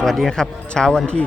สวัสดีครับ เช้าวันที่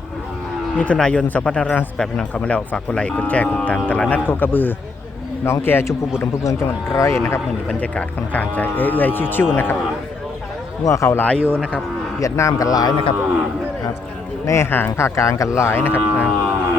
7 มิถุนายน 2568เป็นนังเข้ามาแล้ว ฝากกดไลค์กดแชร์กดติดตามตลาดนัดโคกระบือ น้องแกชุมพูบุตรอำเภอเมืองจังหวัดร้อยเอ็ดนะครับวันมีบรรยากาศค่อนข้างจะเอื่อยๆชิวๆนะครับงัวเขาหลายอยู่นะครับเวียดนามกันหลายนะครับครับในห่างภาคกลางกันหลายนะครับ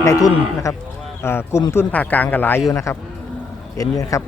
ในทุนนะครับกลุ่มทุนภาคกลางกันหลายอยู่นะครับ เห็นอยู่ครับ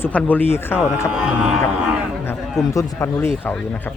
สุพรรณบุรีเข้านะครับอืมนะครับนะครับกลุ่มทุนสุพรรณบุรีเข้าอยู่นะครับ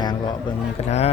ยางเลาะเบิ่งกันนะ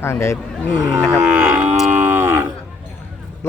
ทางใดมีนะครับ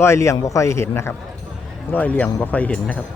ร้อยเลี่ยงบ่ค่อยเห็นนะครับร้อยเลี่ยงบ่ค่อยเห็นนะครับ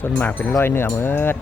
ส่วนมากเป็นร้อยเนื้อเมิด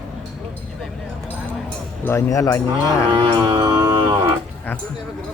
ร้อยเนื้อรอยเนื้ออะ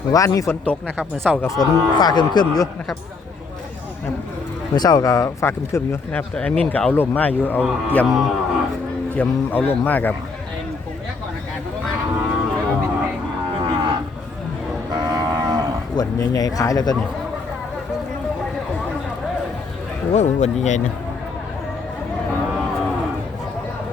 เมื่อวานมีฝนตกนะครับเมื่อเช้ากับฝนฟ้าครึมๆอยู่นะครับนะครับเมื่อเช้ากับฟ้าครึมๆอยู่นะครับแต่แอดมินก็เอาลมมาอยู่เอาเตรียมเตรียมเอาลมมากับ อ้วนใหญ่ๆขายแล้วตัวนี้โอ้ยอ้วนใหญ่ๆนะ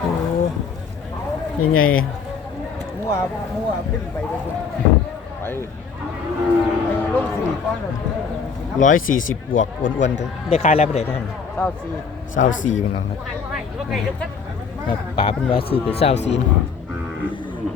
โอ้ใหญ่มั่วมั่วขึ้นไปเลยคุณไปไอ้ลูกสี่ก้อนเลยๆร้อยสี่สิบบวกอ้วนๆเถอะได้ขายแล้วไปไหนท่านเก้าสี่เศร้าสี่มันเนาะครับครับป๋าเป็นว่าซื้อเป็นเศร้าสี่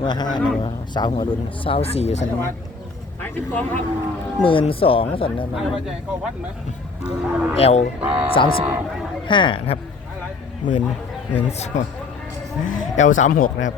ว่าห้าเนี่ยว่าสาวหัวรุ่นเศร้าสี่สัน หมื่นสองสันนะมันไปใจเขาวัดไหมเอลสามสิบห้านะครับหมื่นหมื่นสองเอลสามหกนะครับ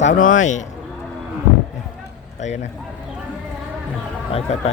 สาวน้อย ไปกันนะ ไปไปไป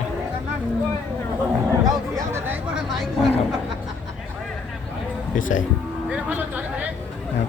เก้าเสียงแต่ไหนก็ทำไมครับไปใส่ครับ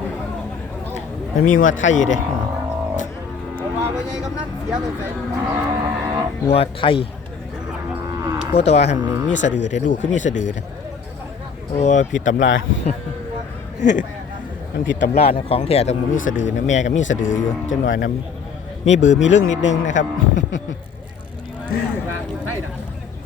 มันมีงัวไทยอยู่เด้ กำนันเสียไปใส่งัวไทยโอ้แตว่าหันนี่มีสะดือเด้ลูกคือมีสะดือเด้โอ้ยผิดตำรามันผิดตำรานะของแท้ต้องบ่มีสะดือนะแม่ก็มีสะดืออยู่จังหน่อยนะมีบือมีเรื่องนิดนึงนะครับ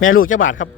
แม่ลูกเจ้าบาทครับ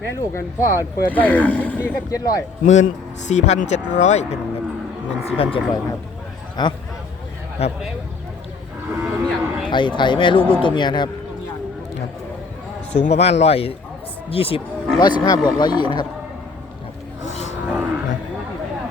แม่ลูกกันพ่อเปิดได้ที่ครับเจ็ดร้อยหมื่นสี่พันเจ็ดร้อยเป็นครับหมื่นสี่พันเจ็ดร้อยนะครับ เอาครับ ไทยไทยแม่ลูกลูกตัวเมียนะครับครับ สูงประมาณร้อยยี่สิบร้อยสิบห้าบวกร้อยยี่นะครับครับนะ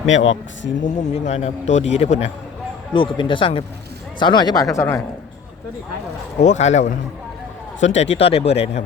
แม่ออกสีมุมๆยังไงนะครับตัวดีได้อพุ่นนะลูกก็เป็นตะสั่งครับสาวหน่อยเจ้าบาทครับสาวหน่อยตัวนี้ขายหมดโอ้ขายแล้วนะครับสนใจที่ต่อได้เบอร์ใดนะครับ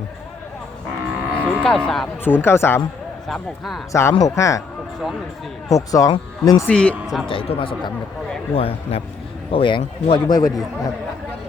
ศูนย์เก้าสามศูนย์เก้าสามสามหกห้าสามหกห้าหกสองหนึ่งสี่หกสองหนึ่งสี่สนใจโทรมาสอบถามครับงัวนะครับป้าแหวงงัวอยู่เมื่อวันดีนะครับเ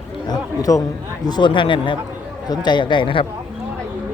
อยู่ทงอยู่โซนทางนั้นนะครับสนใจอยากได้นะครับ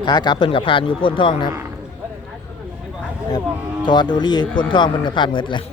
ขากลับเพิ่นกับพานอยู่พ้นท่องนะครับครับจอดดูรี่พ้นท่องเพิ่นกับพานเหมือดแล้ว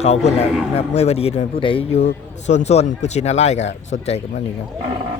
เขาเพิ่นแล้วนะครับเมื่อวันดีเป็นผู้ใดอยู่โซนโซนๆผู้ชินาไล่ก็สนใจกับมันนี่ครับ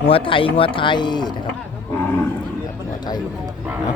งัวไทยงัวไทยนะครับงัวไทยนะ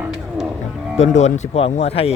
โดนๆสิพ่องัวไทย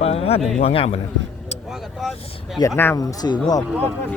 ป้าหนึ่งงัวงามเหมือนเวียดนามสื่อง่ว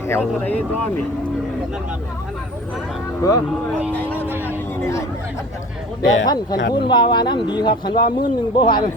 แอล เพื่อแต่ท่านขันพูนว่าว่าน้ำดีครับขันว่ามื่นหนึ่งบ่ว่าเลย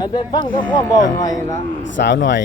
อันเป็นฟังก็พ่อบอกหน่อยนะสาวหน่อย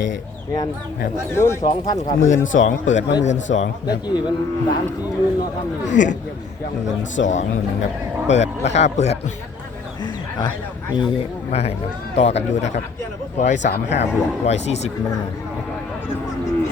เงี้ยครับมื่นสองพันครับหมื่นสองเปิดมาหมื่นสองตะกี้มันสามสี่หมื่นเนาะทำนี่เยี่ยมเยี่ยมหมื่นสองนะครับเปิดราคาเปิดอะมีมาให้ครับต่อกันอยู่นะครับร้อยสามห้าบวกร้อยสี่สิบนึง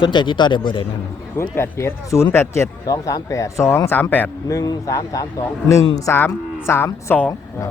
สนใจที่ต่อเดบเบอร์ใดนั่นศูนย์แปดเจ็ดศูนย์แปดเจ็ดสองสามแปดสองสามแปดหนึ่งสามสามสองหนึ่งสามสามสอง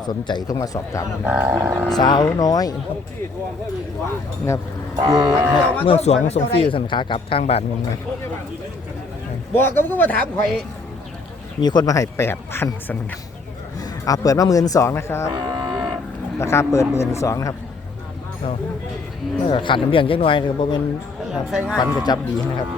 สนใจต้องมาสอบถามสาวน้อยนะครับอยู่เมืองสวงทรงฟิวสันขากลับทางบ้านงมนะบอกก็ก็มาถามข่อยมีคนมาให้แปดพันสันครับอะเปิดมาหมื่นสองนะครับ ราคาเปิดหมื่นสองนะครับ เอาเออขันน้ำเลี้ยงจักหน่อยนะครับบ่เป็นฟันกระจับดีนะครับ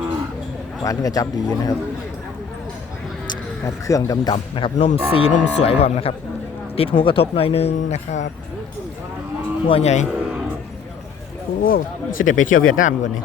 ฟันกระจับดีนะครับครับเครื่องดำๆนะครับนุ่มซีนุ่มสวยพร้อมนะครับ ติดหูกระทบหน่อยนึงนะครับหัวใหญ่โอ้สิเด็ไปเที่ยวเวียดนามอยู่วันนี้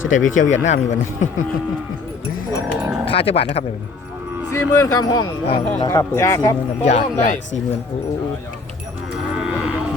สิเด็ไปเที่ยวเวียดนามอยู่วันนี้ค่าจักบาทนะครับเดี๋ยวนี้สี่หมื่นคำห้องอ่าราคาเปิดยาสี่ครับหมื่นบ่อยากต้องอได้ยากสี่หมื่นโอ้โอ้โอ้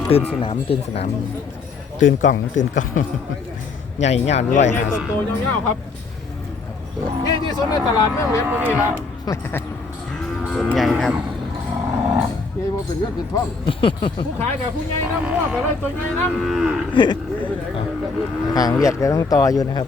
ตื่นสนามตื่นสนาม ตื่นกล่องตื่นกล่อง ใหญ่ยาวร้อยใหญ่ห้าสิบโตๆยาวๆครับใหญ่ที่สุดในตลาดแม่เวทตัวนี้ละส่วนใหญ่ครับใหญ่บ่เป็นเงินเป็นทอง ผู้ขายกับผู้ใหญ่น้ำหัวไปเลยตัวใหญ่น้ห่างเวียดก็ต้องต่ออยู่นะครับ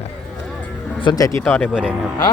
ครับสนใจติดต่อได้เบอร์ใดนะครับำฮะ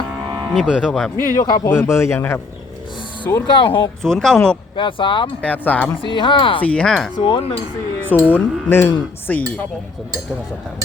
มีเบอร์โทรป่ะครับ มีอยู่ครับผม เบอร์เบอร์ยังนะครับ ศูนย์เก้าหก0 9 6 แปดสาม8 3 สี่ห้า4 5 ศูนย์หนึ่งสี่0 1ครับผม4สนใจก็มาสอบถาม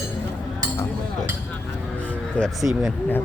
เอาเปิดเปิด4 0 0 0 0นะครับ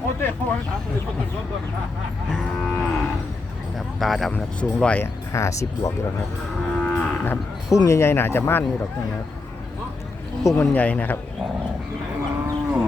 โอ้เจ๊เขาให้ถามเลยเขาเป็นคนตัวครับตาดำนะครับสูงร้อยห้าสิบบวกอยู่แล้วนะครับนะครับพุ่งใหญ่ๆหนาจะม่านอยู่หรอกนี่นะครับพุ่งมันใหญ่นะครับ เอา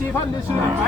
สี่พันได้ซื้อไป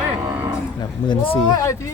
นะครับหมื่นสี่โอ้ยไอ้ที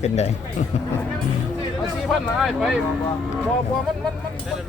เป็นไงเอาสี่พันนะไอ้ไปบอบอมันมันมันมั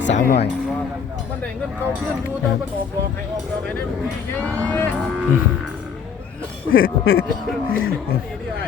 นสาวหน่อย มันได้เงินเก่าขึ้นอยู่แต่มันออกดอกให้ออกดอกให้ได้หมดนี่แค่ดีดีไอ้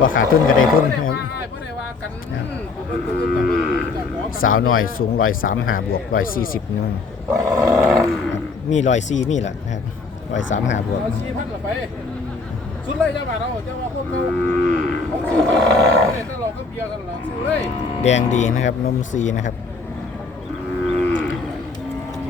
ว่าขาทุนก็ได้ทุนนะครับไอ้บ่ได้ว่ากันผู้คนตื่นกับเบิ่งจากหมอกันสาวหน่อยสูงร้อยสามหาบวกร้อยสี่สิบนู่นครับมีร้อยสี่นี่แหละนะครับร้อยสามหาบวกเอาสี่พันละไปสุดเลยจะมาเราจะว่าพวกเราของซื้อไปเนี่ยถ้าเราก็เบียร์กันหลังซื้อเลยแดงดีนะครับนมซีนะครับ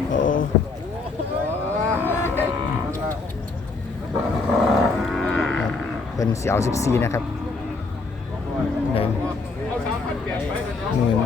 โอ้ครับเป็นเสียวสิบซีนะครับแดง เอาสามพันแปดไปกันเนาะ หมื่น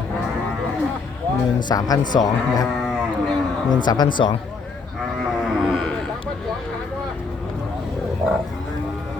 หมื่นสามพันสองนะครับหมื่นสามพันสองสามพันสองขายว่า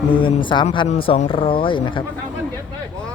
หมื่นสามพันสองร้อยนะครับสามพันเจ็ดไปว่า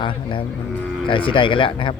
อะนะไก่สีใดกันแล้วนะครับ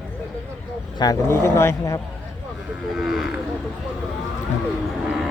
ขาดกันนี้จักหน่อยนะครับ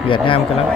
เวียดนามกันแล้ว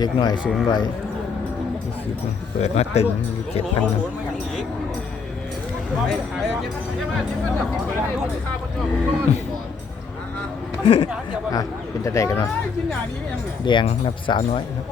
เด็กหน่อยสูงไว้เปิดมาตึงเจ็ดพันนะอะเป็นตะไดกันเนาะแดงนับสาวน้อยนะครับ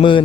หมื่น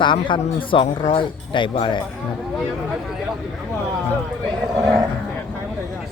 สามพันสองร้อยได้บ่อะไรนะครับ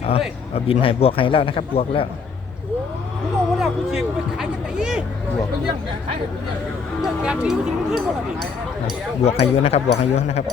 เอาเอาบินให้บวกให้แล้วนะครับ บวกแล้ว บวกบวกให้เยอะนะครับ บวกให้เยอะนะครับ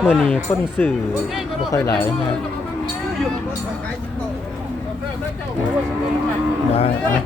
เมื่อนี้คนสื่อบ่ค่อยหลายนะครับ ว่าอะ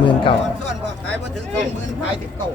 หมื่นเก่าส่วนว่าขายมาถึงสองหมื่นขายถึงเก่า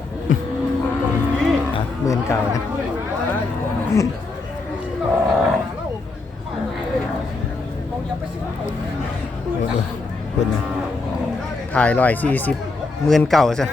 อะหมื่นเก่านะเออคุณนะถ่ายร้อยสี่สิบหมื่นเก่าซะ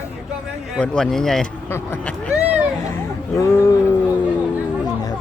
อ้วนๆใหญ่ๆ อู้ยนะครับ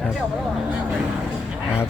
ครับครับ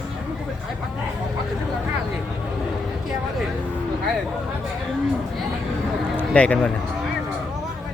ได้กันวันนะ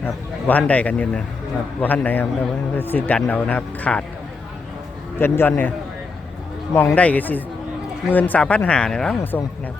ครับว่าหันได้กันอยู่นะครับว่าหันไหนครับสิดันเอานะครับ ขาดเกินย่อนเนี่ยมองได้ก็สิหมื่นสามพันหาเนี่ยแล้วทรงนะครับ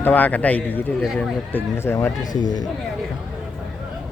แต่ว่าก็ได้ดีด้วยเลยตึงแสดงว่าคือ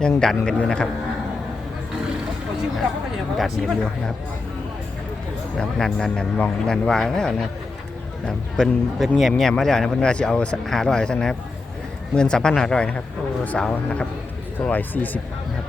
ยังดันกันอยู่นะครับดันกันอยู่นะครับนั่นนั่นนั่นมองนั่นว่าแล้วนะครับนะเป็นเป็นเงียบเงียบมาแล้วนะเป็นว่าจะเอาหาร้อยซะนะครับ หมื่นสามพันห้าร้อยนะครับโอ้สาวนะครับร้อยสี่สิบนะครับ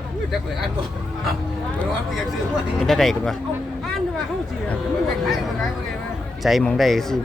เป็นได้ใดกันวะไม่ขางใจมองได้สิ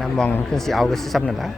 น้ำมองเครื่องสีเอาก็สิซ้ำนั่นละ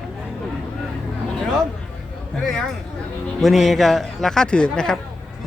มื่อนี้ก็ราคาถือนะครับ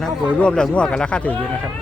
นะโดยรวมแล้วงวกับราคาถืออยู่นะครับ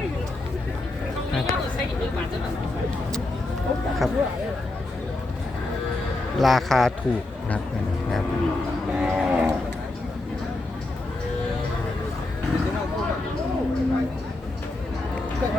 ครับ ราคาถูกนะครับนะครับ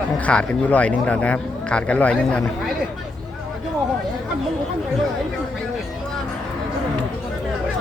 มันขาดกันอยู่ร้อยหนึ่งแล้วนะครับ ขาดกันร้อยหนึ่งแล้วนะ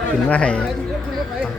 ขึ้นมาให้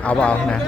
เอาเบเอานะ